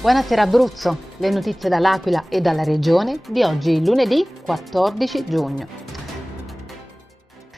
Buonasera Abruzzo, le notizie dall'Aquila e dalla regione di oggi lunedì 14 giugno.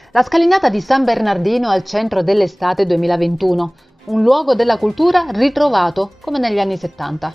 La scalinata di San Bernardino al centro dell'estate 2021, un luogo della cultura ritrovato come negli anni 70.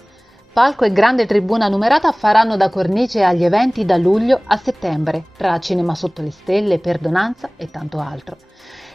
Palco e grande tribuna numerata faranno da cornice agli eventi da luglio a settembre, tra cinema sotto le stelle, perdonanza e tanto altro.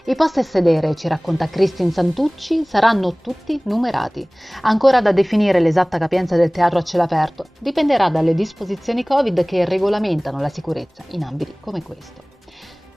I posti a sedere, ci racconta Cristin Santucci, saranno tutti numerati. Ancora da definire l'esatta capienza del teatro a cielo aperto, dipenderà dalle disposizioni Covid che regolamentano la sicurezza in ambiti come questo.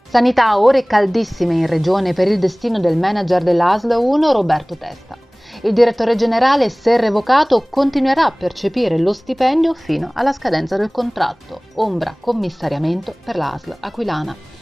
Sanità ore caldissime in regione per il destino del manager dell'ASL 1 Roberto Testa. Il direttore generale, se revocato, continuerà a percepire lo stipendio fino alla scadenza del contratto, ombra commissariamento per l'ASL aquilana.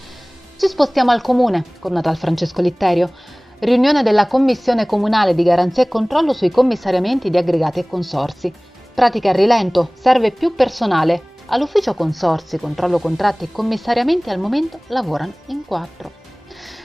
Ci spostiamo al comune con Natal Francesco Litterio. Riunione della Commissione Comunale di Garanzia e Controllo sui commissariamenti di aggregati e consorsi. Pratica a rilento, serve più personale. All'ufficio consorsi, controllo contratti e commissariamenti al momento lavorano in quattro.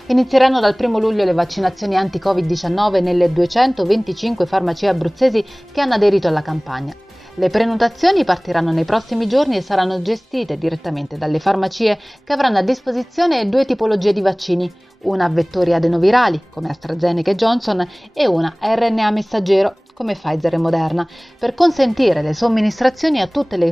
Inizieranno dal 1 luglio le vaccinazioni anti-Covid-19 nelle 225 farmacie abruzzesi che hanno aderito alla campagna. Le prenotazioni partiranno nei prossimi giorni e saranno gestite direttamente dalle farmacie che avranno a disposizione due tipologie di vaccini, una a vettori adenovirali come AstraZeneca e Johnson e una a RNA messaggero come Pfizer e Moderna, per consentire le somministrazioni a tutte le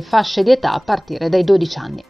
fasce di età a partire dai 12 anni.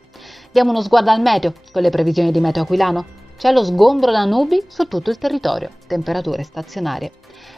Diamo uno sguardo al meteo con le previsioni di meteo aquilano. C'è lo sgombro da nubi su tutto il territorio, temperature stazionarie.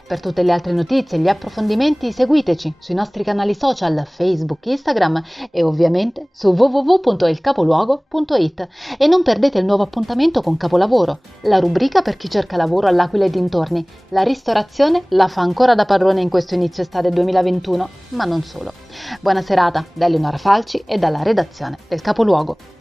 Per tutte le altre notizie e gli approfondimenti seguiteci sui nostri canali social Facebook, Instagram e ovviamente su www.ilcapoluogo.it e non perdete il nuovo appuntamento con Capolavoro, la rubrica per chi cerca lavoro all'Aquila e dintorni. La ristorazione la fa ancora da padrone in questo inizio estate 2021, ma non solo. Buona serata da Eleonora Falci e dalla redazione del Capoluogo.